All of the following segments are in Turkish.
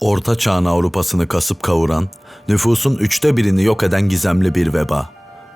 Orta Çağ'ın Avrupa'sını kasıp kavuran, nüfusun üçte birini yok eden gizemli bir veba.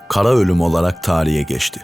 Kara ölüm olarak tarihe geçti.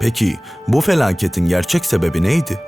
Peki bu felaketin gerçek sebebi neydi?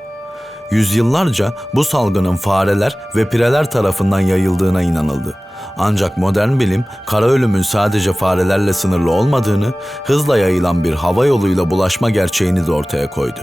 Yüzyıllarca bu salgının fareler ve pireler tarafından yayıldığına inanıldı. Ancak modern bilim kara ölümün sadece farelerle sınırlı olmadığını, hızla yayılan bir hava yoluyla bulaşma gerçeğini de ortaya koydu.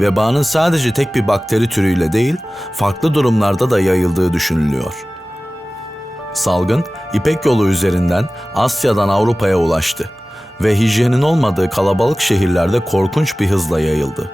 Vebanın sadece tek bir bakteri türüyle değil, farklı durumlarda da yayıldığı düşünülüyor. Salgın, İpek yolu üzerinden Asya'dan Avrupa'ya ulaştı ve hijyenin olmadığı kalabalık şehirlerde korkunç bir hızla yayıldı.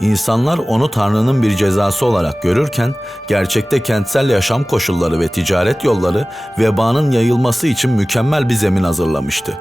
İnsanlar onu Tanrı'nın bir cezası olarak görürken, gerçekte kentsel yaşam koşulları ve ticaret yolları vebanın yayılması için mükemmel bir zemin hazırlamıştı.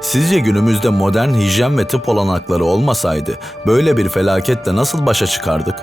Sizce günümüzde modern hijyen ve tıp olanakları olmasaydı böyle bir felaketle nasıl başa çıkardık?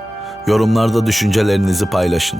Yorumlarda düşüncelerinizi paylaşın.